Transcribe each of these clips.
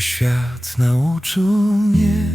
świat nauczył mnie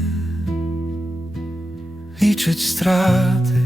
liczyć straty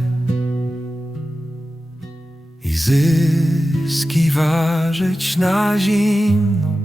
i zyski ważyć na zimno.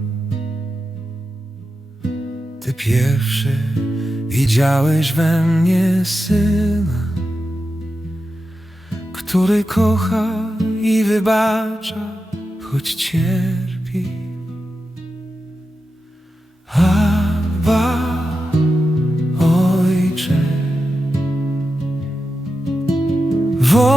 Ty pierwszy widziałeś we mnie syna, który kocha i wybacza, choć cierpi.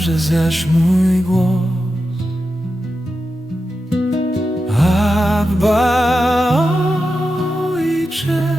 Dobrze znasz mój głos. Abba, Ojcze,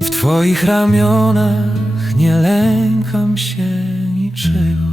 w Twoich ramionach nie lękam się niczego.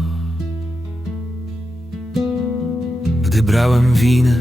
Gdy brałem winę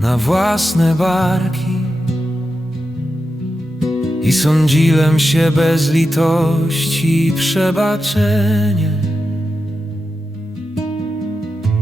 na własne barki i sądziłem się bez litości przebaczenie.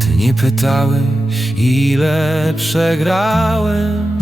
Ty nie pytałeś, ile przegrałem,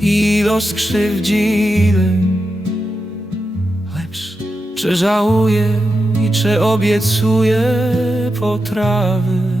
ile skrzywdziłem, lecz czy żałuję i czy obiecuję potrawy.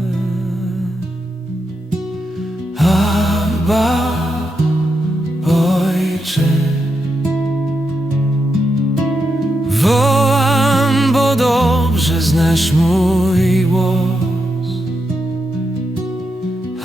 Znasz mój głos.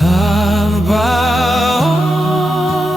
Abba,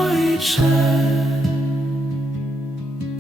Ojcze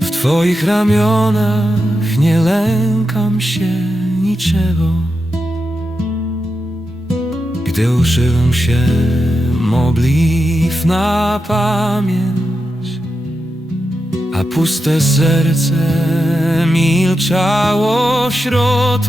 W Twoich ramionach nie lękam się niczego. Gdy uszyłem się modlitw na pamięć A puste serce milczało w środku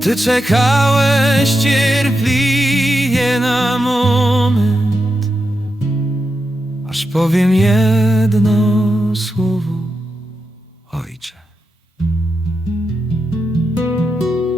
Ty czekałeś cierpliwie na moment Aż powiem jedno słowo Ojcze.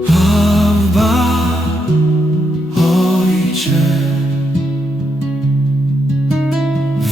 Abba, Ojcze.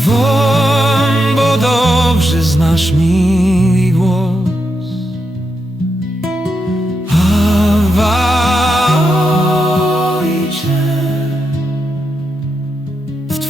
Wołam, bo dobrze znasz mi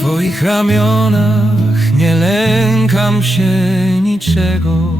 Twoich ramionach nie lękam się niczego.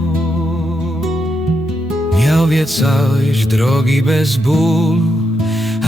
Nie obiecałeś drogi bez bólu,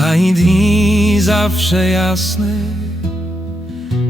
ani dni zawsze jasne.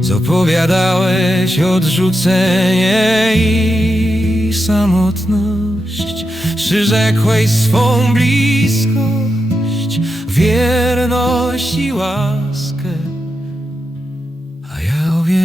Zopowiadałeś odrzucenie i samotność, przyrzekłeś swą bliskość, wierność i łaskę,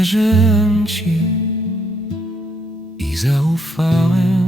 ja uwierzyłem Ci i zaufałem.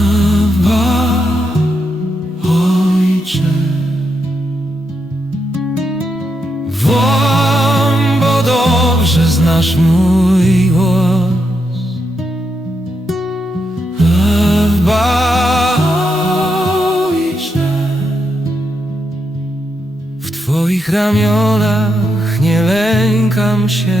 Twoich ramionach nie lękam się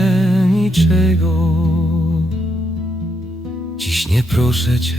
niczego Dziś nie proszę Cię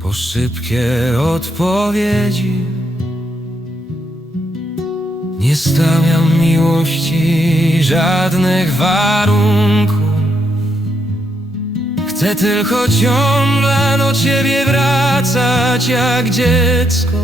po szybkie odpowiedzi. Nie stawiam miłości żadnych warunków. Chcę tylko ciągle do Ciebie wracać jak dziecko,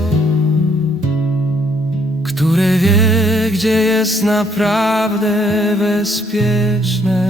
które wie, gdzie jest naprawdę bezpieczne.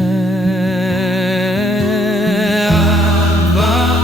Abba,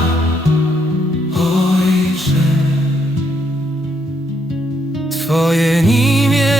Ojcze, Twoje imię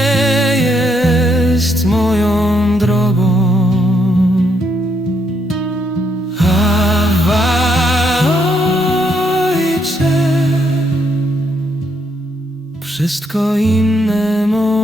jest moją drogą. Abba, Ojcze, wszystko inne może